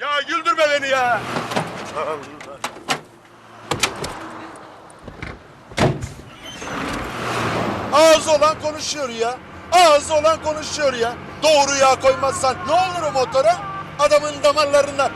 Ya güldürme beni ya. Allah. Ağzı olan konuşuyor ya. Ağzı olan konuşuyor ya. Doğru yağ koymazsan ne olur o motora? Adamın damarlarına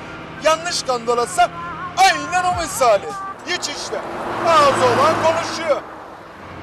yanlış kan dolasa aynen o misali. Hiç işte. Ağzı olan konuşuyor.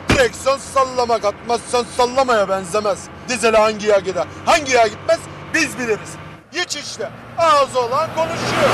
Direksiyon sallamak atmazsan sallamaya benzemez. Dizele hangi yağ gider, hangi yağ gitmez biz biliriz. Hiç işte. Ağzı olan konuşuyor.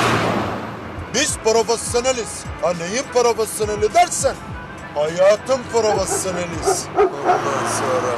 Biz profesyoneliz. Ha neyin profesyoneli dersen hayatın profesyoneliz. Ondan sonra.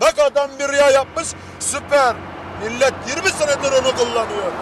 Bak adam bir rüya yapmış süper. Millet 20 senedir onu kullanıyor.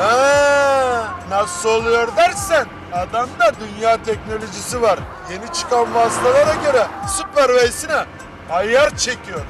Ha, nasıl oluyor dersen adamda dünya teknolojisi var. Yeni çıkan vasıtalara göre süper veysine ayar çekiyor.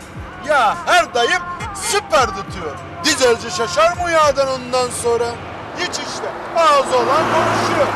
Ya her dayım süper tutuyor. Dizelci şaşar mı yağdan ondan sonra? Hiç işte ağzı olan konuşuyor.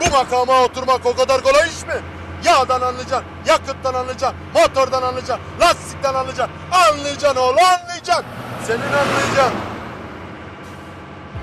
Bu makama oturmak o kadar kolay iş mi? Yağdan anlayacaksın, yakıttan anlayacaksın, motordan anlayacaksın, lastikten anlayacaksın. Anlayacaksın oğlu anlayacaksın. Senin anlayacaksın.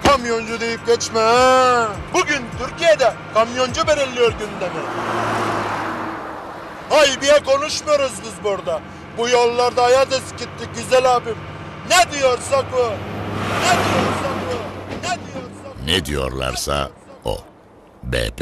Kamyoncu deyip geçme ha. Bugün Türkiye'de kamyoncu belirliyor gündemi. Haybiye konuşmuyoruz biz burada. Bu yollarda hayat eskittik güzel abim. Ne diyorsak o. Ne diyorsak o. Ne diyorsak o. Ne diyorlarsa o. BP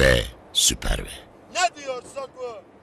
Süper Ve. Ne diyorsak o.